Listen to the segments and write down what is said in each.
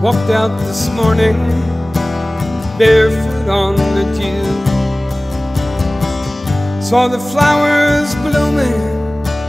Walked out this morning, barefoot on the dew. Saw the flowers blooming,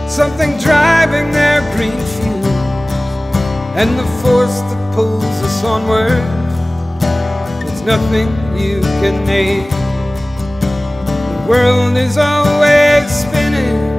something driving their green fields, and the force that pulls us onward. It's nothing you can name. The world is always spinning,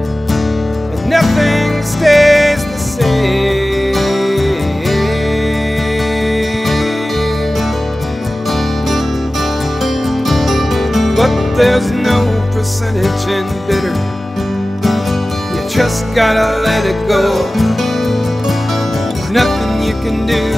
there's no percentage in bitter. You just gotta let it go. There's nothing you can do,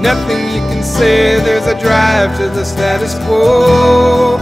nothing you can say. There's a drive to the status quo.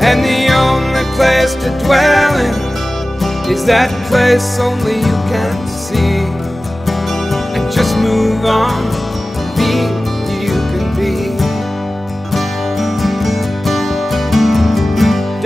And the only place to dwell in is that place only you can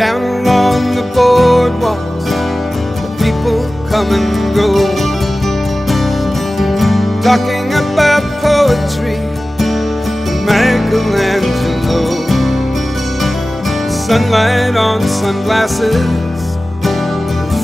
Down along the boardwalks, the people come and go. Talking about poetry, Michelangelo. Sunlight on sunglasses,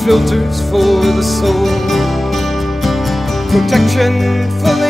filters for the soul. Protection fully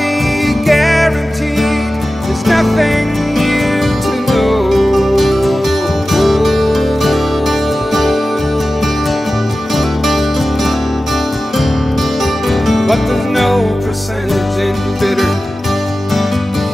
But there's no percentage in bitter.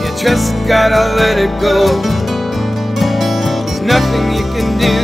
You just gotta let it go. There's nothing you can do,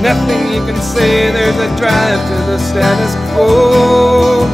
nothing you can say. There's a drive to the status quo.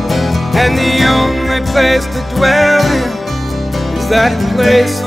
And the only place to dwell in is that place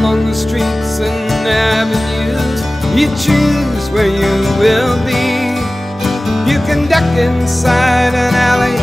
along the streets and avenues. You choose where you will be. You can duck inside an alley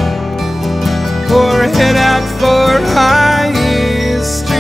or head out for High Street.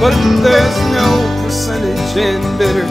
But there's no percentage in bitter.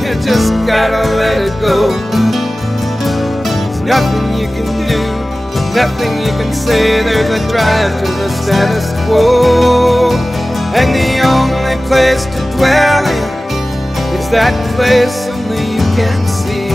You just gotta let it go. There's nothing you can do, nothing you can say. There's a drive to the status quo. And the only place to dwell in is that place only you can see.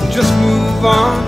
And just move on,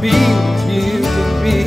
be what you can be.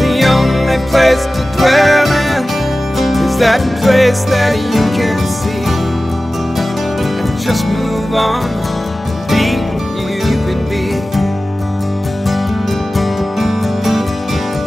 The only place to dwell in is that place that you can see. And just move on, be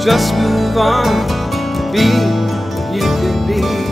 just move on to be you can be.